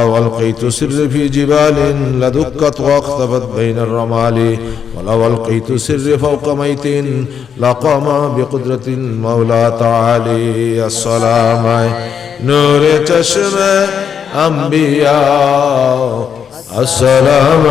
والقيت سر في جبال لدكت واختفت بين الرمال. ولو القيت سر فوق ميت لقام بقدرة المولى تعالي. السلام نور چشم انبیاء السلام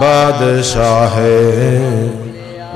بادشاہ.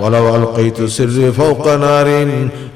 ولو ألقيت سري فوق نار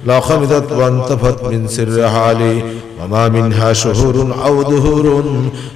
لخمدت وانتفت من سر حالي. وما منها شهور أو دهور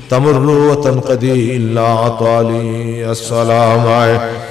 تمر وتنقضي إلا عطالي السلام عليكم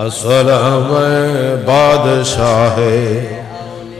السلام بادشاہ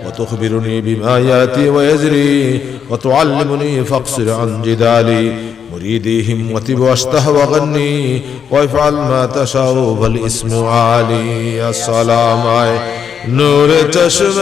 وتخبرني بما ياتي ويجري وتعلمني فاقصر عن جدالي مريدي همتي واشته وغني وافعل ما تشاء فالاسم عالي السلام عليكم نور چشم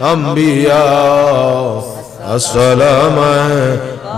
انبیاء، السلام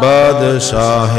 بادشاہ۔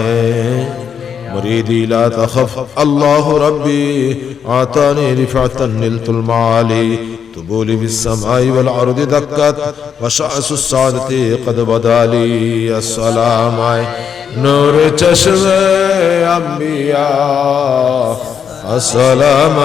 مریدی لا تخف، اللہ ربی، آتانی رفعتا نلت المعالی۔ تبولی بالسمائی والعرض دکت وشعص السعادتی قد بدالی السلام۔ نور چشم انبیاء، السلام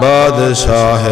بادشاہ۔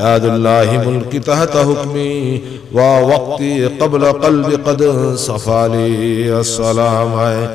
عباد الله ملك تحت حكمي ووقتي قبل قلب قد صفالی السلام.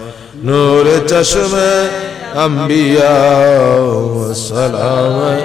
نور چشم انبیاء والسلام.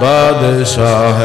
بعد بادشاہ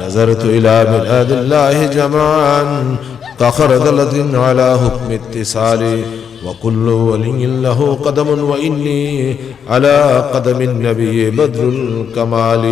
نظرت إلى بلاد الله جمعا تخردلت على حكم اتصالي. وكل ولي له قدم وإني على قدم النبي بدر الكمال.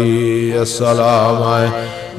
السلام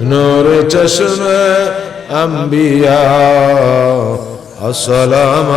نور چشم أنبياء. السلام.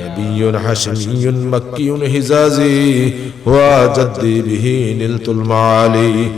نبي حشمي مكي هزازي هو جدي به نلت المعالي.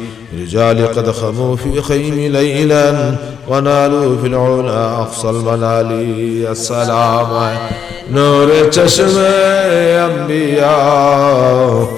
رجال قد خموا في خيم ليلا ونالوا في العلا أقصى المنال السلام نور چشم أنبياء.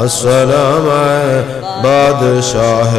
السلام بادشاہ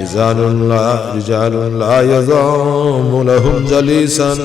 رجال لا رجال لا يضام لهم جليسا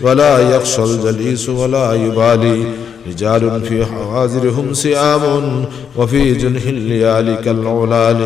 ولا يخشى الجليس ولا يبالي. رجال في حوازرهم سئام وفي جنح الليالي كالعلال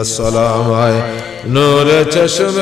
السلام نور چشم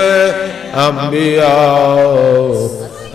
انبیاء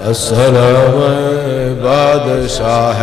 السلام بادشاہ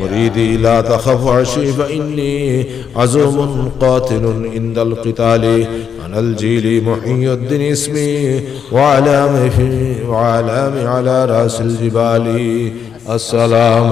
مريدي لا تخف عشي فإني عزوم قاتل عند القتال أنا الجيل محي الدين اسمي وعلامي في وعلامي على رأس الجبال السلام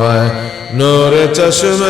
نور چشم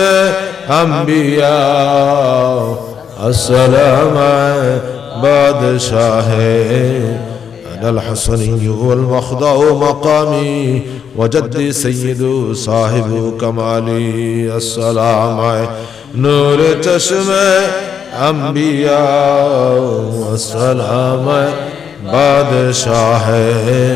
انبیاء السلام بادشاہ أنا الحسنی والمخضع مقامی وجدي سید صاحب کمالی السلام نور چشم انبیاء السلام بادشاہ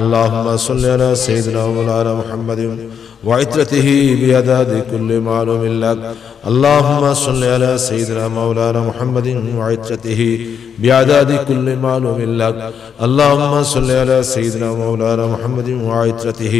اللهم صل على سيدنا مولانا محمد وعترته بيداد كل معلوم لك. اللهم صل على سيدنا مولانا محمد وعترته بأعداد كل معلوم لك. اللهم صل على سيدنا مولانا محمد وعترته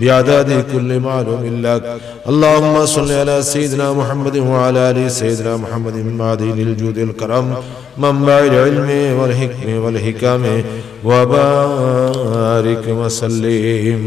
بأعداد كل معلوم لك. اللهم صل على سيدنا محمد وعلى آل سيدنا محمد معدن الجود الكرم. منبع العلم والحكم والحكام وبارك وسلم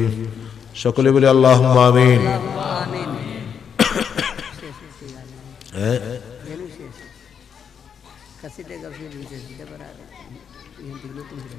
সকলে বলি আল্লাহ আমিন হ্যাঁ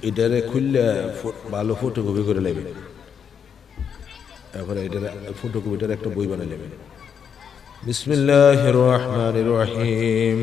এটারে খুললে ফো- ভালো ফটোকপি করে নেবেন এরপরে এটার ফটোকপিটার একটা বই বানিয়ে নেবেন বিসমিল্লাহ রহমান রহিম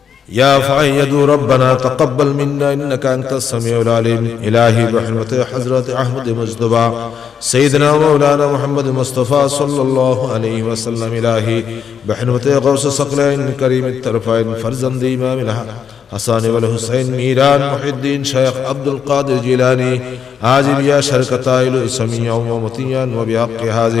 يا فعيد ربنا تقبل منا إنك أنت السميع العليم. إلهي برحمت حضرت أحمد مجدبا. سيدنا مولانا محمد مصطفى صلى الله عليه وسلم. إلهي برحمت غوث ثقلین كريم الترفين فرزند إمام الحق حسان والحسين. ميران محي الدين شيخ عبد القادر جيلاني. عازب يا شركتائل سميع ومطيعا وبحق هذه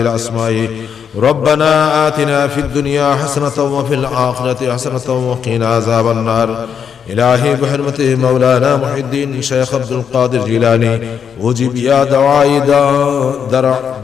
الأسماء. ربنا آتنا في الدنيا حسنة وفي الآخرة حسنة وقنا عذاب النار. إلهي بحرمته مولانا محي الدين شيخ عبد القادر جيلاني. أجب يا دعائي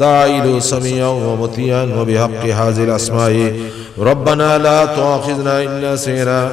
داعي سميعا ومطيعا وبحق هذه الأسماء. ربنا لا تؤاخذنا إن نسينا.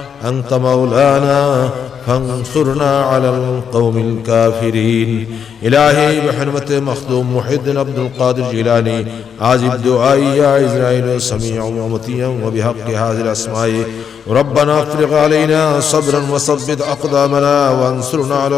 أنت مولانا فانصرنا على القوم الكافرين. إلهي بحرمة مخدوم محد عبد القادر جيلاني. عاجب دعائي يا إسرائيل سميع ومطيع وبحق هذه الأسماء. ربنا افرغ علينا صبرا وثبت أقدامنا وانصرنا على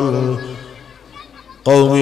القوم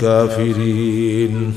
الكافرين.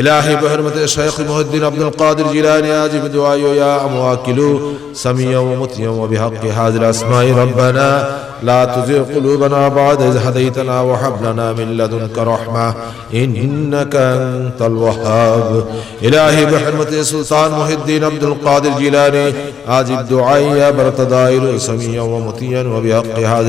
إلهي بحرمة الشيخ مهدين بن القادر جيلاني أجب دعائي يا مواكل سميا ومتيا وبحق هذه الأسماء ربنا لا تزغ قلوبنا بعد إذ هديتنا وهب لنا من لدنك رحمة إنك أنت الوهاب. إلهي بحرمة السلطان مهدين الدين عبد القادر جيلاني أجب دعائي برتدائل سميا ومتيا وبحق هذه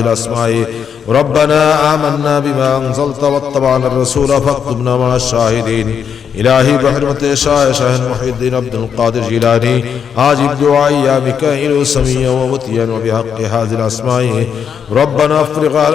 الأسماء. ربنا آمنا بما أنزلت واتبعنا الرسول فاكتبنا مع الشاهدين. إلهي بحرمة شاه شاه محي الدين عبد القادر جيلاني عاجب دعائي يا ميكائيل سميا ومطيا وبحق هذه الأسماء ربنا افرغ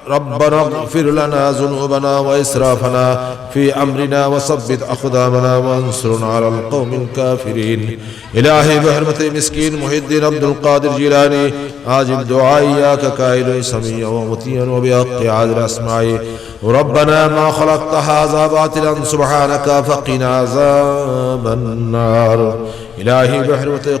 ربنا اغفر لنا ذنوبنا وإسرافنا في أمرنا وثبت أقدامنا وانصرنا على القوم الكافرين إلهي بحرمة مسكين محي الدين عبد القادر جيلاني عاجب دعائي يا ككائل سميا ومطيا وبحق هذه الأسماء ربنا ما خلقت هذا باطلا سبحانك فقنا عذاب النار إلهي بحرمة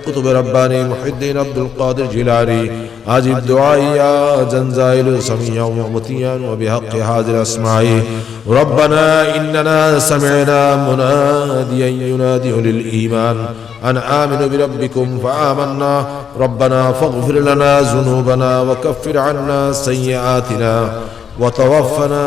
قطب رباني محي الدين عبد القادر جيلاني دعائي يا زنزائل سميعا ومطيعا وبحق هذه الأسماء ربنا إننا سمعنا مناديا ينادي للإيمان. أن آمنوا بربكم فآمنا. ربنا فاغفر لنا ذنوبنا وكفر عنا سيئاتنا وتوفنا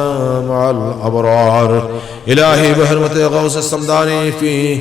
مع الأبرار. إلهي بحرمة غوث السمداني في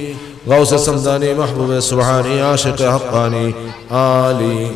غوث السمداني محبوب سبحاني عاشق حقاني. آلي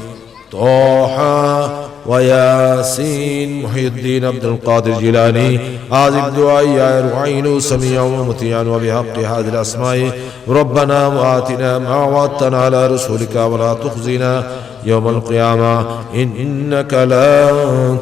طه وياسين محي الدين عبد القادر جيلاني عازب دعائي يا رعين سميع ومطيع وبحق هذه الأسماء ربنا وآتنا ما وعدتنا على رسولك ولا تخزنا يوم القيامة إن إنك لا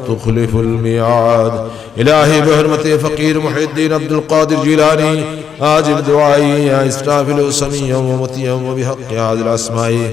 تخلف الميعاد إلهي بحرمة فقير محي الدين عبد القادر جيلاني آجب دعائي يا إسرافيل سميع ومطيع وبحق هذه الأسماء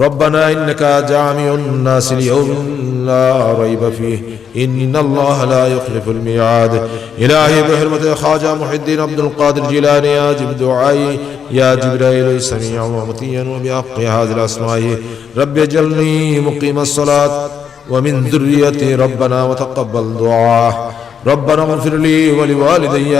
ربنا إنك جامع الناس ليوم لا ريب فيه. إن الله لا يخلف الميعاد. إلهي بحرمة خواجة محي الدين عبد القادر جيلاني أجب دعائي. يا جبرائيل سميع ومطيع وبحق هذه الأسماء. رب اجعلني مقيم الصلاة. ومن ذريتي ربنا وتقبل دعاء ربنا اغفر لي ولوالدي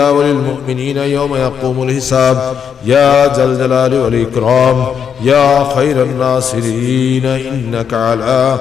وللمؤمنين يوم يقوم الحساب يا ذا الجلال والإكرام يا خير الناصرين إنك على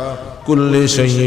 كل شيء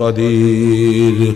قدير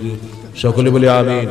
সকলে বলি আমিন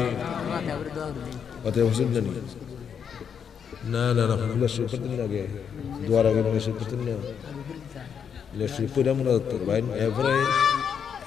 অতএব হুসেন জানি না না না ফুলা শুরু করতেন না আগে দুয়ার আগে মনে শুরু করতেন না লেশি পুরা মনে হতো ভাই এবারে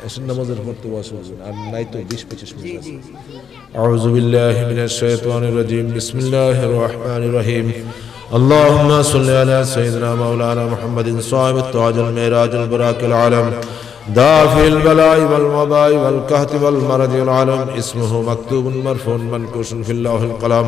এসন নামাজের পড়তে বসে আর নাই তো বিশ পঁচিশ মিনিট আছে أعوذ بالله من الشيطان الرجيم بسم الله الرحمن الرحيم اللهم صل على سيدنا مولانا محمد صاحب التاج المعراج البراك العالم دافع البلاء والوباء والكهت والمرض العالم اسمه مكتوب مرفوع منكوش في الله القلم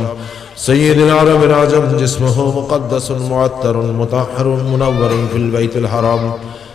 سيد العرب العجم جسمه مقدس معطر مطهر منور في البيت الحرام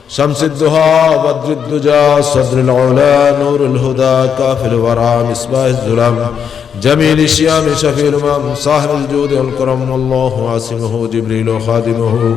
شمس الدهى بدر الدجى صدر العلا نور الهدى كافل الورى مصباح الظلام جميل الشيام شفيع الامام صاحب الجود والكرم والله عاصمه جبريل خادمه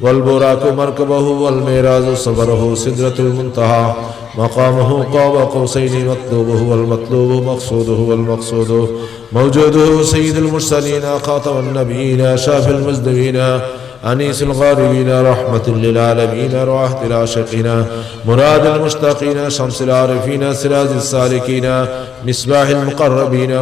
والبراك مركبه والميراز صبره سدرة المنتهى مقامه قاب قوسين مطلوبه والمطلوب مقصوده والمقصود موجوده سيد المرسلين خاتم النبيين شاف المزدوين أنيس الغاربين رحمة للعالمين رواحة العاشقين مراد المشتاقين شمس العارفين سراج السالكين مصباح المقربين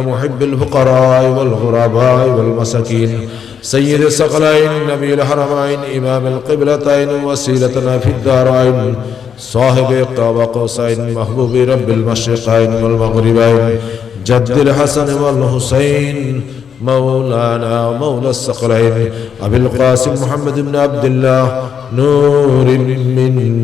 محب الفقراء والغرباء والمساكين سيد الثقلين نبي الحرمين إمام القبلتين وسيلتنا في الدارين صاحب قاب قوسين محبوب رب المشرقين والمغربين جد الحسن والحسين مولانا مولى الثقلين أبي القاسم محمد بن عبد الله نور من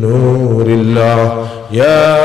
نور الله. يا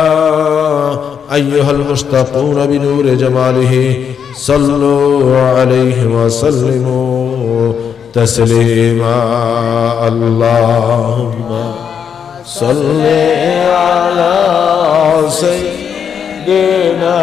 أيها المشتاقون بنور جماله صلوا عليه وسلموا تسليما. اللهم صل على سيدنا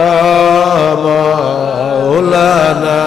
مولانا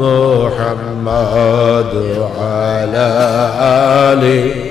محمد وعلى آله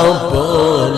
আপনার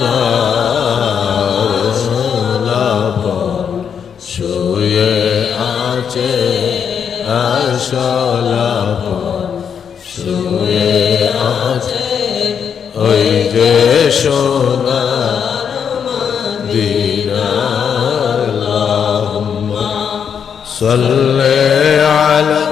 লাপন শুয়ে আছে আসলাপন শুয়ে আছে ওই যে সোনার মদিনা আল্লাহুম্মা সাল্লি আলা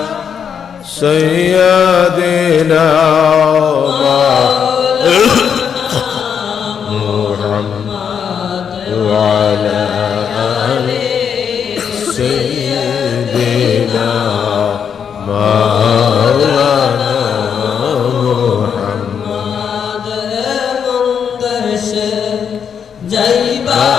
سيدنا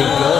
Jacob.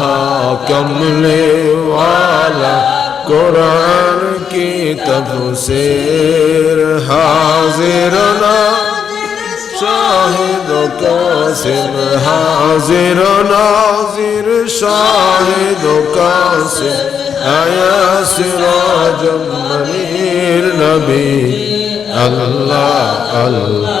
আল্লাহ আল্লাহ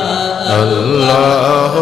আল্লাহ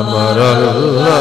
আমার আল্লাহ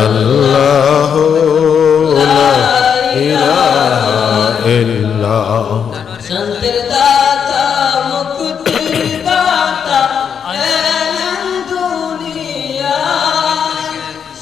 আল্লাহ শান্তির দাতা মুক্তির দাতা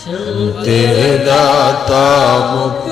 শান্তির দাতা মুক্তি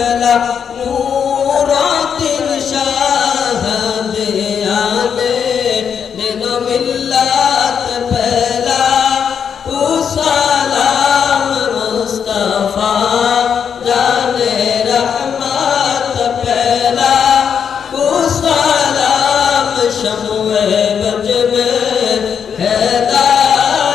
বেলা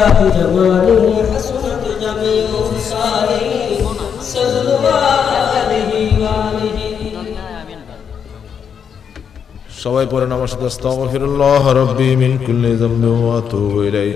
الدجى بجماله حسنت جميع خصاله صلوا عليه وآله সবাই পড়েন আমার সাথে আস্তাগফিরুল্লাহ রাব্বি মিন কুল্লি যামবিন ওয়া আতুবু ইলাইহি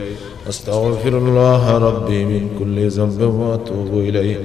আস্তাগফিরুল্লাহ রাব্বি মিন কুল্লি যামবিন ওয়া আতুবু ইলাইহি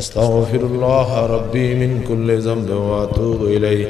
আস্তাগফিরুল্লাহ রাব্বি মিন কুল্লি যামবিন ওয়া আতুবু ইলাইহি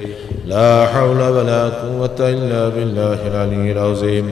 লা হাওলা ওয়া লা কুওয়াতা ইল্লা বিল্লাহিল আলিয়্যিল আযীম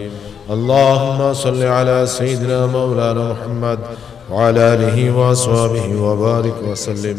اللهم صل على سيدنا مولانا محمد وعلى آله وأصحابه وبارك وسلم.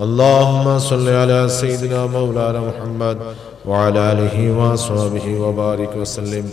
اللهم صل على سيدنا مولانا محمد وعلى آله وأصحابه وبارك وسلم.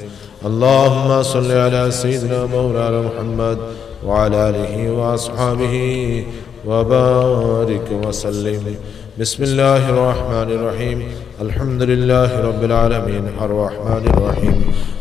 اللهم صل على سيدنا مولانا محمد وعلى آله وأصحابه وبارك وسلم. بسم الله الرحمن الرحيم. الحمد لله رب العالمين. الرحمن الرحيم.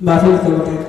মাহফিল কমিটির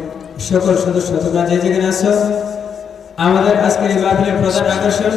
সকল সদস্য তোমরা যে যেখানে আছো আমাদের আজকের এই মাহফিলের প্রধান আকর্ষণ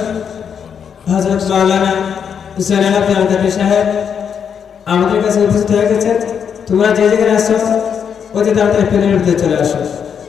হজরত মাওলানা হুসেন আহমদ আলতাফি সাহেব আমাদের কাছে উপস্থিত হয়ে গেছে তোমরা যে যেখানে আছো অতি তাড়াতাড়ি প্লেনের ভিতরে চলে আসো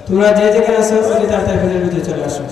তোমরা যে যেখানে আছো অতি তাড়াতাড়ি প্লেনের ভিতরে চলে আসো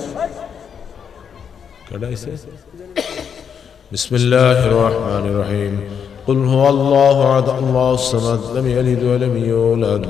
بسم الله الرحمن الرحيم قل هو الله احد الله الصمد لم يلد ولم يولد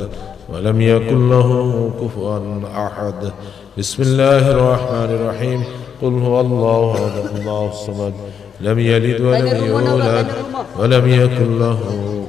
ولم يكن له كفوا أحد. بسم الله الرحمن الرحيم. قل هو الله أحد الله الصمد. لم يلد ولم يولد ولم يكن له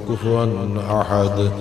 كفوا أحد.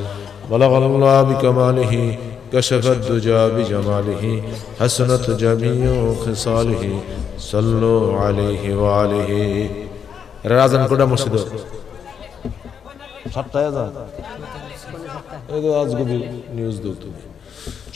بلغ الله بكماله كشف الدجى بجماله حسنت جميع خصاله. صلوا عليه وآله. رازن كده مسجد. আজগুবি নিউজ দাও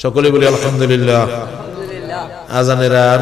সকলে বলি আলহামদুলিল্লাহ। আজানের আর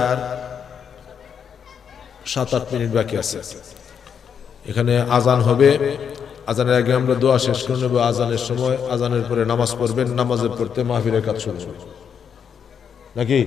সাত আট মিনিট বাকি আছে। এখানে আজান হবে। আজানের আগে আমরা দোয়া শেষ করে নেব। আজানের সময় আজানের পরে নামাজ পড়বেন। নামাজের পড়তে মাহফিলের কাজ শুরু হবে। নাকি?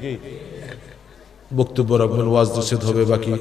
বক্তব্য রাখবেন ওয়াজ নিষেধ হবে বাকি।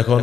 এখন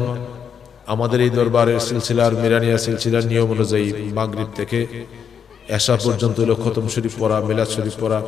আমাদের এই দরবারের সিলসিলার মিরানিয়া সিলসিলার নিয়ম অনুযায়ী মাগরিব থেকে এশা পর্যন্ত হলো খতম শরীফ পড়া, মিলাদ শরীফ পড়া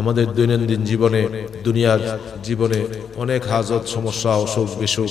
আমাদের দৈনন্দিন জীবনে, দুনিয়ার জীবনে অনেক হাজত, সমস্যা, অসুখ, বিসুখ,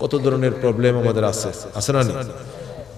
কত ধরনের প্রবলেম আমাদের আছে আছে না?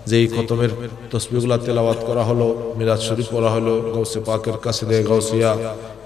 যে এই খতমের তসবিগুলা তেলাওয়াত করা হলো মিরাজ শরীফ পড়া হলো গৌসে পাকের কাছে দেয় গৌসিয়া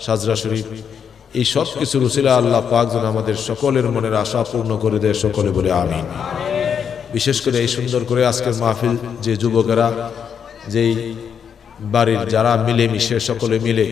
সাজরা শরীফ, এই সব কিছু রুসিলা আল্লাহ পাক যেন আমাদের সকলের মনের আশা পূর্ণ করে দেয়, সকলে বলে আমি বিশেষ করে এই সুন্দর করে আজকের মাহফিল যে যুবকেরা, যেই বাড়ির যারা মিলে মিশে সকলে মিলে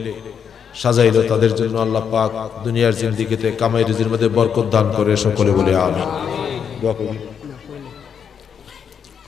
সাজাইল তাদের জন্য আল্লাহ পাক দুনিয়ার জিন্দিগিতে কামাই রুজির মধ্যে বরকত দান করে সকলে বলে আমিন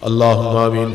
اللهم آمين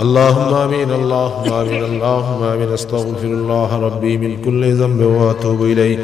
اللهم آمين اللهم آمين اللهم آمين أستغفر الله ربي من كل ذنب وأتوب إليه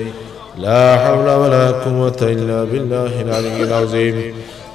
لا حول ولا قوة إلا بالله العلي العظيم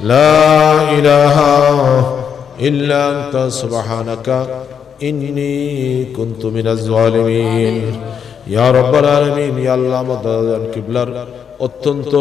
لا إله إلا أنت سبحانك إني كنت من الظالمين يا رب العالمين يا الله مدد কিবলার অত্যন্ত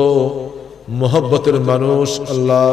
মহব্বতের মানুষ আল্লাহ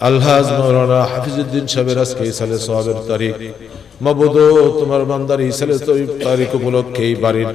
আলহাজ মৌলানা হাফিজুদ্দিন সাহেবের আজকে ইসালে সোহাবের তারিখ মাবুদ তোমার বান্দার ইসালে তারিখ উপলক্ষে এই বাড়ির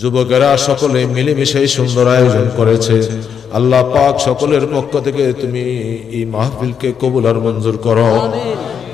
যুবকেরা সকলে মিলেমিশে এই সুন্দর আয়োজন করেছে আল্লাহ পাক সকলের পক্ষ থেকে তুমি এই মাহফিলকে কবুল আর মঞ্জুর করো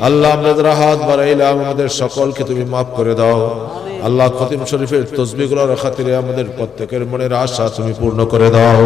আল্লাহ আমাদের হাত বাড়াইলাম, আমাদের সকলকে তুমি মাফ করে দাও। আল্লাহ খতিম শরীফের তসবিগুলোর খাতিরে আমাদের প্রত্যেকের মনের আশা তুমি পূর্ণ করে দাও।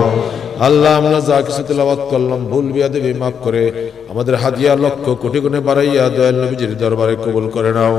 আল্লাহ, আমরা যা কিছু তেলাওয়াত করলাম, ভুল বিয়া দেবী মাফ করে আমাদের হাদিয়া লক্ষ কোটি গুণে বাড়াইয়া দয়াল নবীজির দরবারে কবুল করে নাও।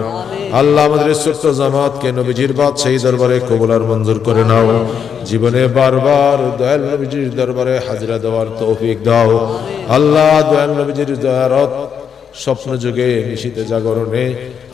আল্লাহ, আমাদের ছোট্ট জামাতকে নবীজির বাদ সেই দরবারে কবুল আর মঞ্জুর করে নাও। জীবনে বারবার দয়াল নবীজির দরবারে হাজিরা দেওয়ার তৌফিক দাও। আল্লাহ, দয়াল নবীজির দয়ারত স্বপ্ন যুগে নিশীতে জাগরণে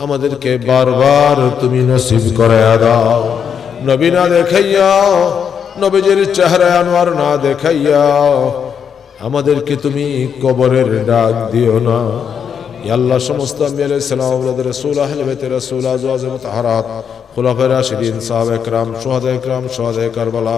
আমাদেরকে বারবার তুমি নসিব করে দাও। নবী না দেখাইয়া, নবীজির চেহারা আনোয়ার না দেখাইয়া, আমাদেরকে তুমি কবরের ডাক দিও না। আল্লাহ, সমস্ত আম্বিয়া সালাম রাসূল, আহলে বাইত রাসূল, আজওয়াজ একরাম, শুহাদা একরাম শুহাদা কারবালা,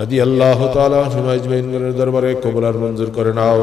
রাদিয়াল্লাহু তাআলা দরবারে কবুল আর মঞ্জুর করে নাও।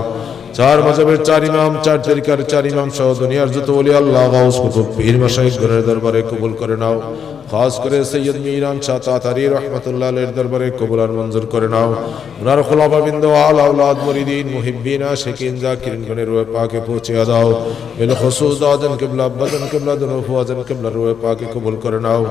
চার মাযহাবের চার ইমাম, চার তরিকার চার ইমাম সহ দুনিয়ার যত বলি আল্লাহ গাউস কুতুব পীর মাশাইখগণের দরবারে কবুল করে নাও। খাস করে সৈয়দ মিরান শাহ তাতারি রহমতুল্লাহ আলাইহির দরবারে কবুল আর মঞ্জুর করে নাও ওনার খোলাফা বিন্দু আল আওলাদ মুরিদিন মুহিব্বিন আশিকিন জাকিরিন গণের রূহে পাকে পৌঁছে দাও বিল খুসুস আজন কিবলা আব্বাজন কিবলা দুনু ফুয়াজন কিবলা রূহে পাকে কবুল করে নাও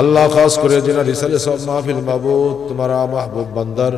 আল্লাহ খাস করে জিনা রিসালে সব মাহফিল মাবুদ তোমারা মাহবুব বান্দার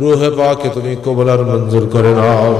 রূহে পাকে তুমি কবুল আর মঞ্জুর করে নাও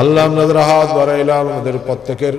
আল্লাহ আমাদের হাত বাড়াইলাম আমাদের প্রত্যেকের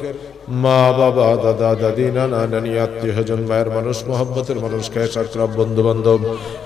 মা, বাবা, দাদা, দাদি, নানা, নানি, আত্মীয় স্বজন, মায়ের মানুষ মোহাম্মতের মানুষ খেয়ে সাকরাব বন্ধু বান্ধব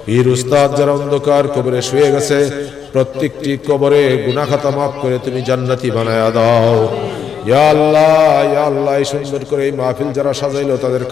পীর, উস্তাদ যারা অন্ধকার কবরে শুয়ে গেছে, প্রত্যেকটি কবরে গুনা খাতা মাফ করে তুমি জান্নাতি বানায়া দাও। ইয়া আল্লাহ ইয়া আল্লাহ সুন্দর করে মাহফিল যারা সাজাইলো, তাদের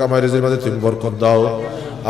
তুমি দাও।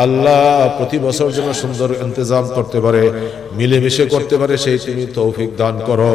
আল্লাহ প্রতি বছর যেন সুন্দর করতে পারে, মিলেমিশে করতে পারে, সেই তুমি তৌফিক দান করো।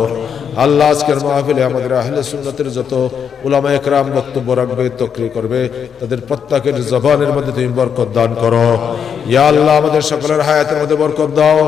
আল্লাহ আজকের মাহফিলে আমাদের আহলে সুন্নতের যত উলামা একরাম বক্তব্য রাখবে তক্রি করবে, তাদের প্রত্যেকের জবানের মধ্যে তুমি বরকত দান করো। ইয়া আল্লাহ, আমাদের সকলের হায়াতের মধ্যে বরকত দাও,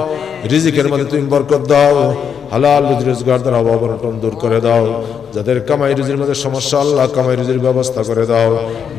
রিজিকের মধ্যে তুমি বরকত দাও। হালাল রুজি রোজগার দ্বারা অভাব অনটন দূর করে দাও। যাদের কামাই রুজির মধ্যে সমস্যা, আল্লাহ কামাই রুজির ব্যবস্থা করে দাও।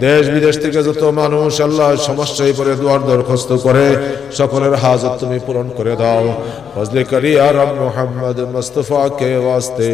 দেশ বিদেশ থেকে যত মানুষ আল্লাহ সমস্যায় পরে দোয়ার দরখাস্ত করে, সকলের হাজত তুমি পূরণ করে দাও। ফজলে করি আর মোহাম্মদ মুস্তফা কে ওয়াস্তে,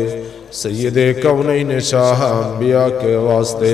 সৈয়দে কৌনাইন শাহ আম্বিয়া কে ওয়াস্তে।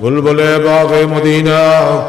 বুলবুলে বাগে মদিনা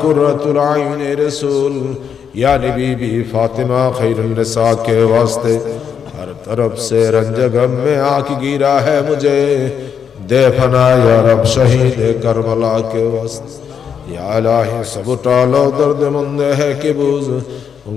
কুরতুল আইনে রসুল ইয়া নবী বি ফাতিমা খাইরুন নিসা কে واسطے طرف سے رنج غم میں آنکھ گیرا ہے مجھے۔ دے فنا یا رب، شہید کربلا کے وسط۔ یا الہی، سب ٹالو درد مند ہے کبوز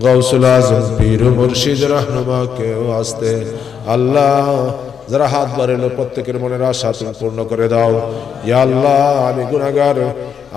غوث لازم پیر مرشد رہنما کے واسطے۔ اللہ যারা হাত বাড়ালো প্রত্যেকের মনের আশা তুমি کرے داؤ۔ یا اللہ آمی گناہ گار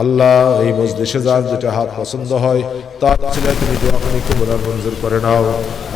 আল্লাহ এই মজলিসে যার যেটা হাত পছন্দ হয়, তার ছেলে তুমি দোয়া করে, কবুল মঞ্জুর করে নাও।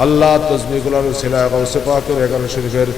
আল্লাহ তসবিগুলার ছেলে গাউসে পাকের এগারো শরীফের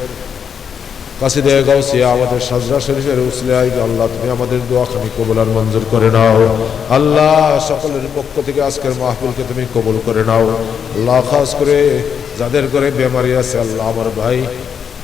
কাসিদে গাউসিয়া, আমাদের সাজরা শরীফের উসলিয়াই আল্লাহ তুমি আমাদের দোয়াখানি কবুল আর মঞ্জুর করে নাও। আল্লাহ সকলের পক্ষ থেকে আজকের মাহফিলকে তুমি কবুল করে নাও। আল্লাহ, খাস করে যাদের করে বেমারি আছে, আল্লাহ আমার ভাই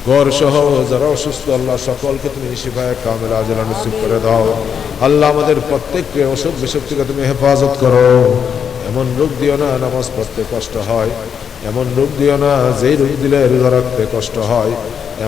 গর সহ যারা অসুস্থ আল্লাহ সকলকে তুমি শিফায় কামেল আজলা নসিব করে দাও। আল্লাহ আমাদের প্রত্যেককে অসুখ থেকে তুমি হেফাজত করো। এমন রোগ দিও না নামাজ পড়তে কষ্ট হয়। এমন রোগ দিও না যেই রোগ দিলে রোজা রাখতে কষ্ট হয়।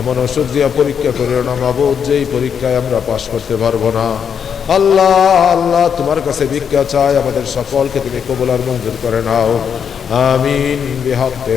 এমন ওষুধ দিয়া পরীক্ষা করিও না মাবুদ, যেই পরীক্ষায় আমরা পাশ করতে পারব না। আল্লাহ আল্লাহ তোমার কাছে ভিক্ষা চাই, আমাদের সকলকে তুমি কবুল আর মঞ্জুর করে নাও। আমিন বিহাক্কে